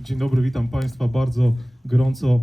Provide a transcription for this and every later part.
dzień dobry, witam Państwa bardzo gorąco.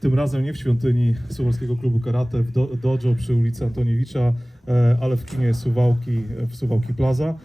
Tym razem nie w świątyni Suwalskiego Klubu Karate w do, Dojo przy ulicy Antoniewicza, e, ale w kinie Suwałki w Suwałki Plaza.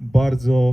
Bardzo,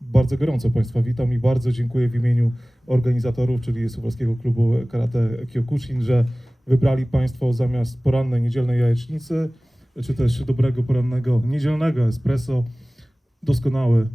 bardzo gorąco Państwa witam i bardzo dziękuję w imieniu organizatorów, czyli Suwalskiego Klubu Karate Kyokushin, że wybrali Państwo zamiast porannej niedzielnej jajecznicy, czy też dobrego porannego niedzielnego espresso, doskonały,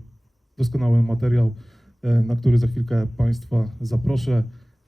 doskonały materiał, na który za chwilkę Państwa zaproszę.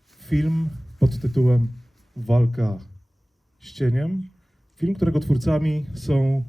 Film pod tytułem Walka z cieniem. Film, którego twórcami są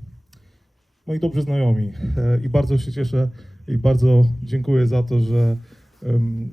moi dobrzy znajomi. E, I bardzo się cieszę i bardzo dziękuję za to, że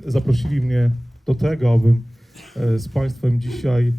zaprosili mnie do tego, abym e, z Państwem dzisiaj,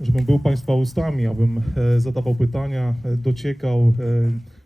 żebym był Państwa ustami, abym e, zadawał pytania, e, dociekał e,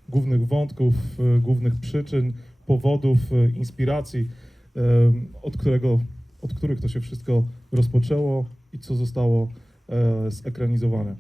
głównych wątków, e, głównych przyczyn, powodów, e, inspiracji, e, od, którego, od których to się wszystko rozpoczęło i co zostało e, zekranizowane.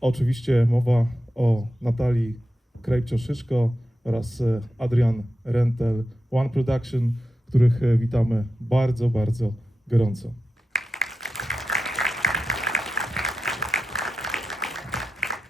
Oczywiście mowa o Natalii Krejpcio-Szyszko oraz Adrian Rentel, One Production, których witamy bardzo, bardzo gorąco.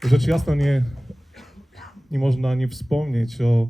Rzecz jasna nie, nie można nie wspomnieć o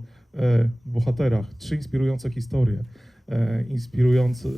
bohaterach. Trzy inspirujące historie. E, inspirujące,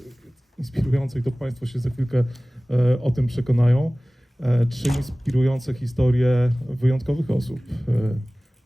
inspirujące i to Państwo się za chwilkę e, o tym przekonają. E, trzy inspirujące historie wyjątkowych osób. E,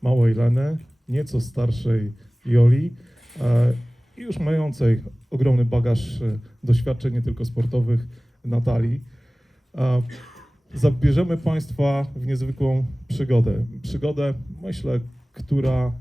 małej Leny, nieco starszej Joli e, i już mającej ogromny bagaż e, doświadczeń, nie tylko sportowych, Natalii. E, Zabierzemy Państwa w niezwykłą przygodę. Przygodę, myślę, która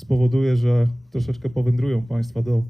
spowoduje, że troszeczkę powędrują Państwa do,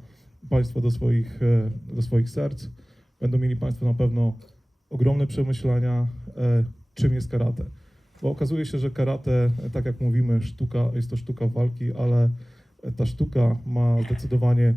państwo do, swoich, e, do swoich serc. Będą mieli Państwo na pewno ogromne przemyślenia, e, czym jest karate. Bo okazuje się, że karate, tak jak mówimy, sztuka, jest to sztuka walki, ale ta sztuka ma zdecydowanie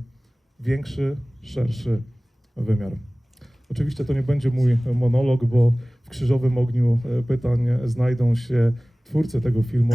większy, szerszy wymiar. Oczywiście to nie będzie mój monolog, bo w krzyżowym ogniu e, pytań znajdą się twórcy tego filmu.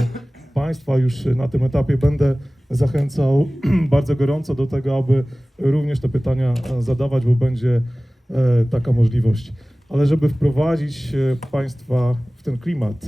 Państwa już na tym etapie będę zachęcał bardzo gorąco do tego, aby również te pytania zadawać, bo będzie e, taka możliwość. Ale żeby wprowadzić e, Państwa w ten klimat,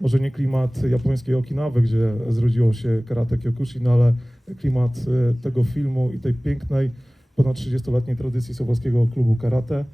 może nie klimat japońskiej Okinawy, gdzie zrodziło się karate Kyokushin, ale klimat e, tego filmu i tej pięknej, ponad 30-letniej tradycji Sowalskiego Klubu Karate.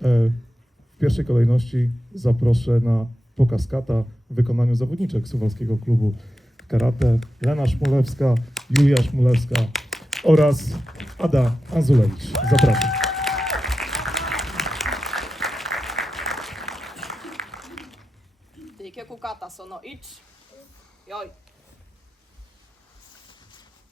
W pierwszej kolejności zaproszę na Pokaz kata w wykonaniu zawodniczek Suwalskiego Klubu Karate Lena Szmulewska, Julia Szmulewska oraz Ada Anzulewicz. Zapraszam. Teike kukata sono ich. Joj.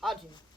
Hajime.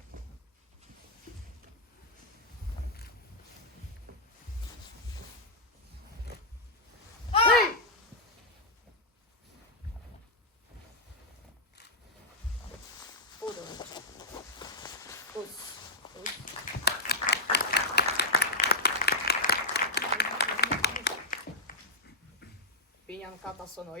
ピニャン肩その4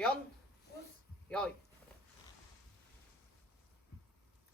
よい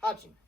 始め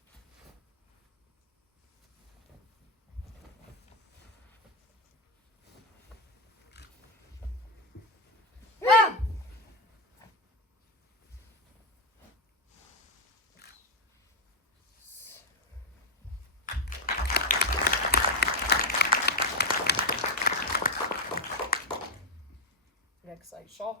só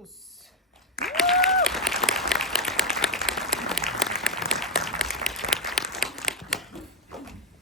Us.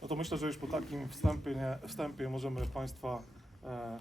No to myślę, że już po takim wstępie, nie, wstępie możemy Państwa e,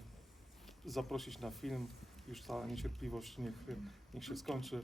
zaprosić na film. Już ta niecierpliwość niech, niech się skończy.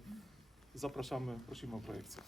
Zapraszamy, prosimy o projekcję.